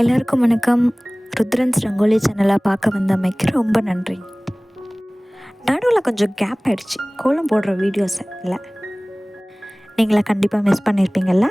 எல்லாருக்கும் வணக்கம். ருத்ரன்ஸ் ரங்கோலி சேனலை பார்க்க வந்தமைக்கு ரொம்ப நன்றி. நடுவில் கொஞ்சம் கேப் ஆகிடுச்சு கோலம் போடுற வீடியோஸ் இல்லை நீங்களா கண்டிப்பாக மிஸ் பண்ணியிருப்பீங்கள்ல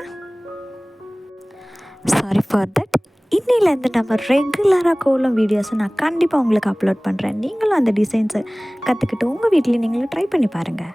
சாரி ஃபார் தட் இன்னிலேருந்து நம்ம ரெகுலராக கோலம் வீடியோஸை நான் கண்டிப்பாக உங்களுக்கு அப்லோட் பண்ணுறேன் நீங்களும் அந்த டிசைன்ஸை கற்றுக்கிட்டு உங்கள் வீட்லேயும் நீங்களும் ட்ரை பண்ணி பாருங்கள்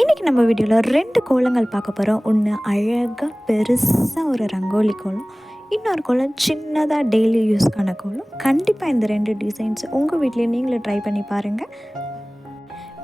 இன்றைக்கி நம்ம வீடியோவில் ரெண்டு கோலங்கள் பார்க்க போகிறோம் ஒன்று அழகாக பெருசாக ஒரு ரங்கோலி கோலம் இன்னொரு கோலம் சின்னதாக டெய்லி யூஸ்க்கான கோலம். கண்டிப்பாக இந்த ரெண்டு டிசைன்ஸ் உங்கள் வீட்லேயே நீங்களும் ட்ரை பண்ணி பாருங்கள்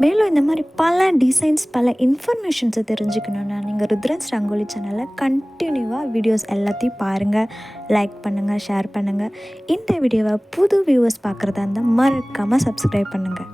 மேலும் இந்த மாதிரி பல டிசைன்ஸ் பல இன்ஃபர்மேஷன்ஸை தெரிஞ்சுக்கணுன்னா நீங்கள் ருத்ரன்ஸ் ரங்கோலி சேனலில் கண்டினியூவாக வீடியோஸ் எல்லாத்தையும் பாருங்கள் லைக் பண்ணுங்கள் ஷேர் பண்ணுங்கள் இந்த வீடியோவை புது வியூவர்ஸ் பார்க்குறதா இருந்தால் மறக்காமல் சப்ஸ்கிரைப் பண்ணுங்கள்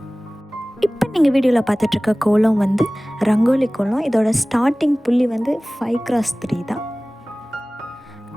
இப்போ நீங்கள் வீடியோவில் பார்த்துட்ருக்க கோலம் வந்து ரங்கோலி கோலம். இதோட ஸ்டார்டிங் புள்ளி வந்து ஃபைவ் கிராஸ் த்ரீ தான்.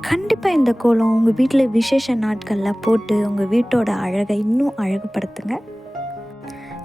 கண்டிப்பாக இந்த கோலம் உங்கள் வீட்டில் விசேஷ நாட்களில் போட்டு உங்கள் வீட்டோட அழகை இன்னும் அழகுபடுத்துங்க.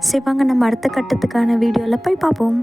சரி வாங்க நம்ம அடுத்த கட்டத்துக்கான வீடியோவில் போய் பார்ப்போம்.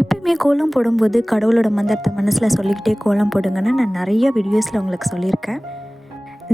எப்பயுமே கோலம் போடும்போது கடவுளோட மந்திரத்தை மனசில் சொல்லிக்கிட்டே கோலம் போடுங்கன்னு நான் நிறைய வீடியோஸில் உங்களுக்கு சொல்லியிருக்கேன்.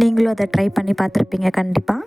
நீங்களும் அதை ட்ரை பண்ணி பார்த்துருப்பீங்க கண்டிப்பாக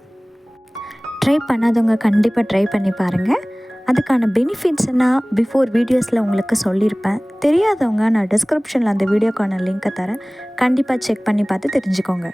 ட்ரை பண்ணாதவங்க கண்டிப்பாக ட்ரை பண்ணி பாருங்கள் அதுக்கான பெனிஃபிட்ஸ்னால் பிஃபோர் வீடியோஸில் உங்களுக்கு சொல்லியிருப்பேன் தெரியாதவங்க நான் டிஸ்கிரிப்ஷனில் அந்த வீடியோக்கான லிங்க்கை தரேன். கண்டிப்பாக செக் பண்ணி பார்த்து தெரிஞ்சுக்கோங்க.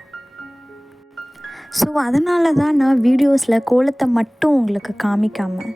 ஸோ அதனால தான் நான் வீடியோஸில் கோலத்தை மட்டும் உங்களுக்கு காமிக்காமல்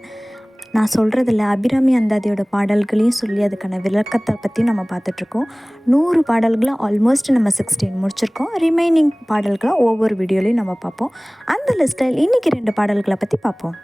நான் சொல்கிறதில்ல அபிராமி அந்தாதியோட பாடல்களையும் சொல்லி அதுக்கான விளக்கத்தை பற்றி நம்ம பார்த்துட்ருக்கோம். நூறு பாடல்களை ஆல்மோஸ்ட் நம்ம சிக்ஸ்டீன் முடிச்சிருக்கோம். ரிமைனிங் பாடல்களை ஒவ்வொரு வீடியோலையும் நம்ம பார்ப்போம். அந்த லிஸ்ட்டில் இன்றைக்கி ரெண்டு பாடல்களை பற்றி பார்ப்போம்.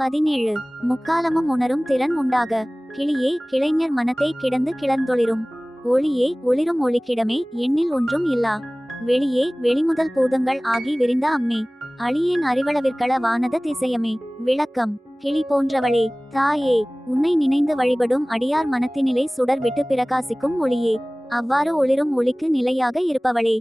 பதினேழு. முக்காலமும் உணரும் திறன் உண்டாக. கிளியே கிளைஞர் மனத்தை கிடந்து கிளந்தொளிரும் ஒளியே ஒளிரும் ஒளிக்கிடமே எண்ணில் ஒன்றும் இல்லா. வெளியே வெளிமுதல் பூதங்கள் ஆகி விரிந்த அம்மே. அழியேன் அறிவளவிற்கள வானத திசையமே. விளக்கம். கிளி போன்றவளே தாயே உன்னை நினைந்து வழிபடும் அடியார் மனத்தினிலே சுடர் விட்டு பிரகாசிக்கும் ஒளியே. அவ்வாறு ஒளிரும் ஒளிக்கு நிலையாக இருப்பவளே.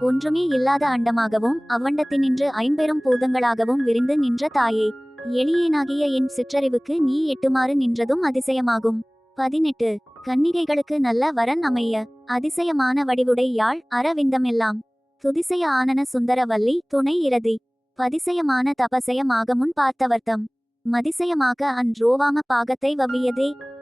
ஒன்றுமே இல்லாத அண்டமாகவும் அவ்வண்டத்தினின்று ஐம்பெரும் பூதங்களாகவும் விரிந்து நின்ற தாயே. எளியேனாகிய என் சிற்றறிவுக்கு நீ எட்டுமாறு நின்றதும் அதிசயமாகும். பதினெட்டு. கன்னிகைகளுக்கு நல்ல வரன் அமைய. அதிசயமான வடிவுடை யாழ் அரவிந்தமெல்லாம். துதிசய ஆனன சுந்தரவல்லி துணை இரதி. பதிசயமான தபசயமாக முன் பார்த்தவர்த்தம். மதிசயமாக அன்றோவாம பாகத்தை வவ்வியதே.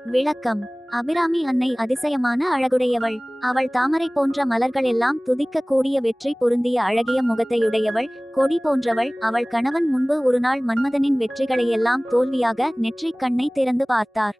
விளக்கம். அபிராமி அன்னை அதிசயமான அழகுடையவள். அவள் தாமரை போன்ற மலர்களெல்லாம் துதிக்க கூடிய வெற்றி பொருந்திய அழகிய முகத்தையுடையவள். கொடி போன்றவள். அவள் கணவன் முன்பு ஒருநாள் மன்மதனின் வெற்றிகளையெல்லாம் தோல்வியாக நெற்றிக் கண்ணை திறந்து பார்த்தார்.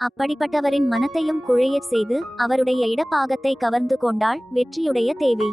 அப்படிப்பட்டவரின் மனத்தையும் குழையச் செய்து அவருடைய இடப்பாகத்தை கவர்ந்து கொண்டாள் வெற்றியுடைய தேவி.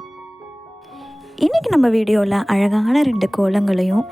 இன்றைக்கி நம்ம வீடியோவில் அழகான ரெண்டு கோலங்களையும்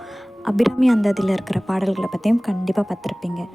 அபிராமி அந்ததில் இருக்கிற பாடல்களை பற்றியும் கண்டிப்பாக பார்த்துருப்பீங்க.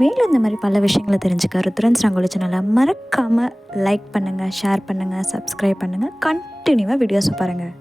மேலும் இந்த மாதிரி பல விஷயங்களை தெரிஞ்சுக்க ருத்ரன்ஸ் ரங்கோலி சேனலை மறக்காமல் லைக் பண்ணுங்கள் ஷேர் பண்ணுங்கள் சப்ஸ்கிரைப் பண்ணுங்கள் கண்டினியூவாக வீடியோஸை பாருங்கள்